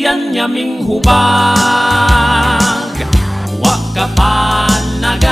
tiyan niya ming hubag. Wa ka panagang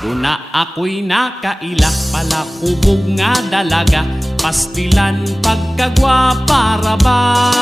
Una ako'y nakaila pala hubog nga dalaga. Pastilan pagkagwa para ba?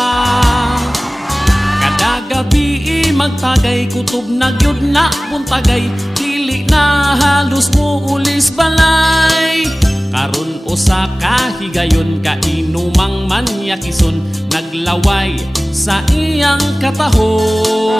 Kada gabi magtagay. Kutob na gyud na puntagay Karon usa ka higayon ka inumang manyakison Naglaway sa iyang katahon.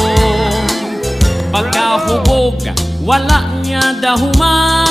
Pagkahubog, wala niya dahuma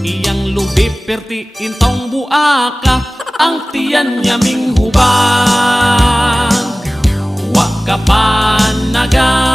Iyang lubi perti intong buaka Ang tiyan niya ming hubag. Wa ka panagang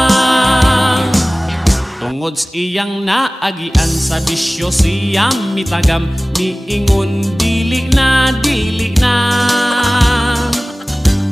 Tungod iyang naagian sa bisyo siyang mitagam. Miingon dili na, dili na.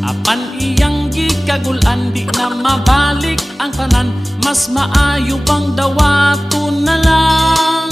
Apan iyang gikagulan di na mabalik ang tanan. Mas maayo pang dawato na lang.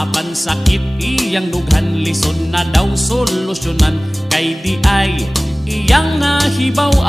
Apan sakit iyang dughan lison na daw solusyonan. Kay di ay iyang nahibawan.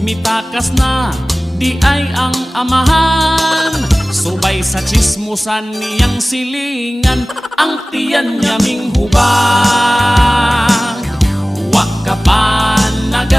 Mitakas na di ay ang amahan. Subay sa chismosan niyang silingan Ang tiyan niya ming hubag Wa ka panagang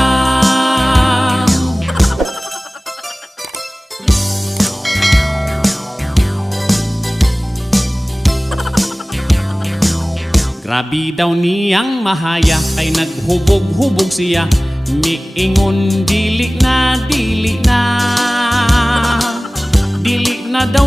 Grabe daw niyang mahaya kay naghubog-hubog siya. Miingon dili na, dili na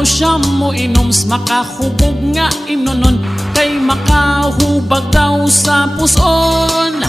siya mo inoms makahubog nga inonon. Kay makahubag daw sa puson.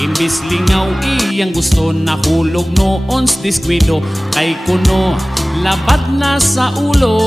Imbis lingaw iyang gusto nahulog noon diskwido Kay kuno labad na sa ulo.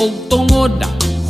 Og tungod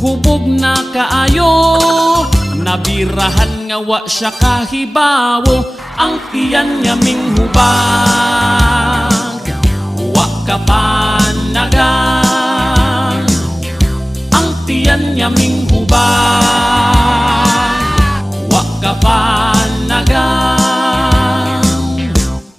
hubog na kaayo. Nabirahan nga wa siya kahibawo. Ang tiyan niya ming hubag. Wa ka ming hubag wa ka panagang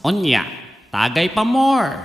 onya tagay pa more.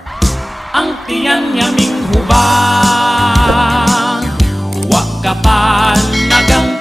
Ang tiyan niya ming hubang. Wa ka panagang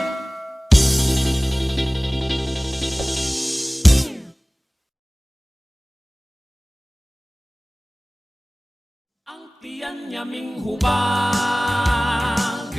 Ang tiyan niya ming hubag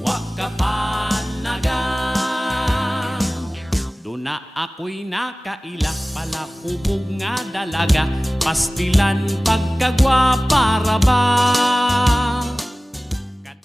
Wa ako'y nakaila pala hubog nga dalaga. Pastilan pagkagwa para ba